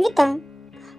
Вітаю!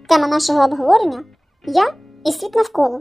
Тема нашого обговорення Я і світ навколо.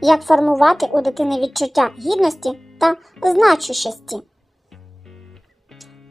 Як формувати у дитини відчуття гідності та значущості.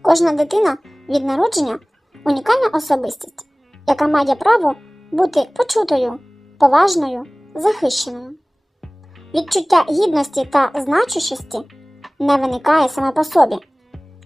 Кожна дитина від народження унікальна особистість, яка має право бути почутою, поважною, захищеною. Відчуття гідності та значущості не виникає саме по собі.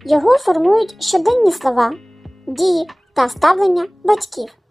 Його формують щоденні слова, дії та ставлення батьків.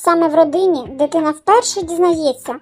Саме в родині дитина вперше дізнається,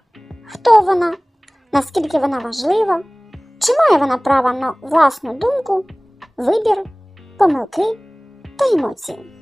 хто вона, наскільки вона важлива, чи має вона право на власну думку, вибір, помилки та емоції.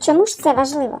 Чому ж це важливо?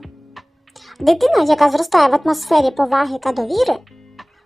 Дитина, яка зростає в атмосфері поваги та довіри,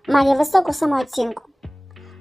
має високу самооцінку,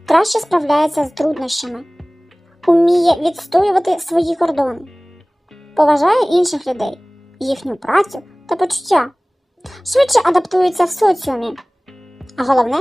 краще справляється з труднощами, уміє відстоювати свої кордони, поважає інших людей, їхню працю та почуття, швидше адаптується в соціумі. А головне,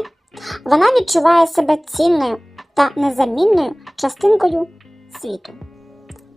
вона відчуває себе цінною та незамінною частинкою світу.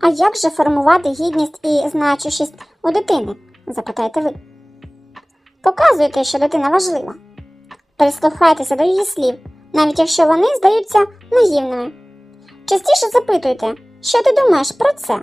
А як же формувати гідність і значущість у дитини? запитаєте ви. Показуйте, що дитина важлива. Прислухайтеся до її слів, навіть якщо вони здаються наївними. Частіше запитуйте, що ти думаєш про це?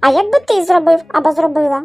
А як би ти зробив або зробила?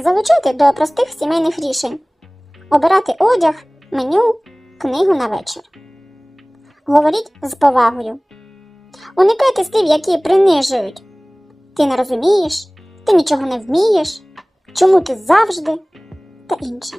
Залучайте до простих сімейних рішень, обирати одяг, меню, книгу на вечір. Говоріть з повагою. Уникайте слів, які принижують. Ти не розумієш, ти нічого не вмієш, чому ти завжди та інше.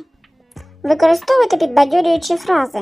Використовуйте підбадьорюючі фрази.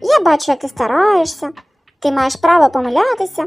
Я бачу, як ти стараєшся, ти маєш право помилятися,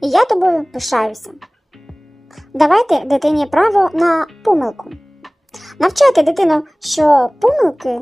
і я тобою пишаюся. Давайте дитині право на помилку. Навчайте дитину, що помилки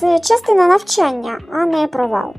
це частина навчання, а не провал.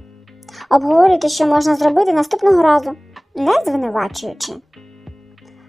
Обговорюйте, що можна зробити наступного разу, не звинувачуючи.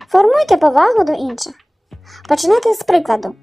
Формуйте повагу до інших. Починайте з прикладу.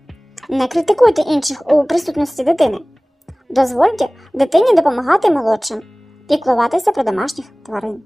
Не критикуйте інших у присутності дитини. Дозвольте дитині допомагати молодшим, піклуватися про домашніх тварин.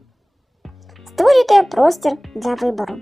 Створюйте простір для вибору.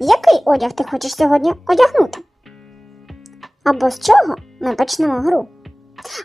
Який одяг ти хочеш сьогодні одягнути? Або з чого ми почнемо гру?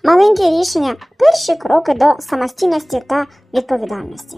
Маленькі рішення перші кроки до самостійності та відповідальності.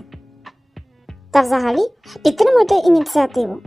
Та взагалі підтримуйте ініціативу.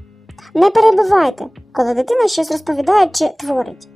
Не перебивайте, коли дитина щось розповідає чи творить.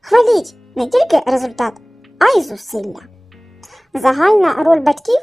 Хваліть не тільки результат, а й зусилля. Загальна роль батьків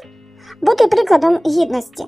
бути прикладом гідності,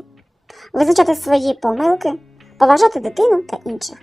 визначати свої помилки, поважати дитину та інших,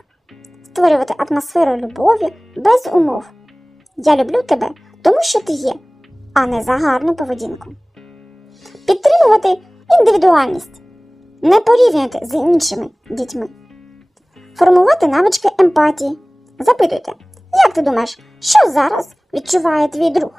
створювати атмосферу любові без умов. Я люблю тебе, тому що ти є, а не за гарну поведінку. Підтримувати індивідуальність, не порівнювати з іншими дітьми. Формувати навички емпатії. Запитуйте, як ти думаєш, що зараз відчуває твій друг?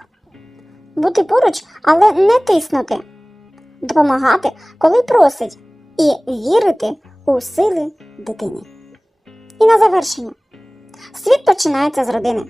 Бути поруч, але не тиснути, допомагати, коли просить, і вірити у сили дитини. І на завершення. Світ починається з родини.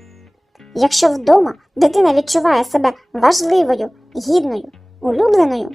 Якщо вдома дитина відчуває себе важливою, гідною, улюбленою,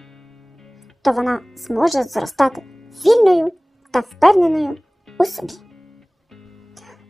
то вона зможе зростати вільною та впевненою у собі.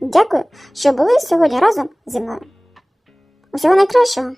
Дякую, що були сьогодні разом зі мною. Усього найкращого!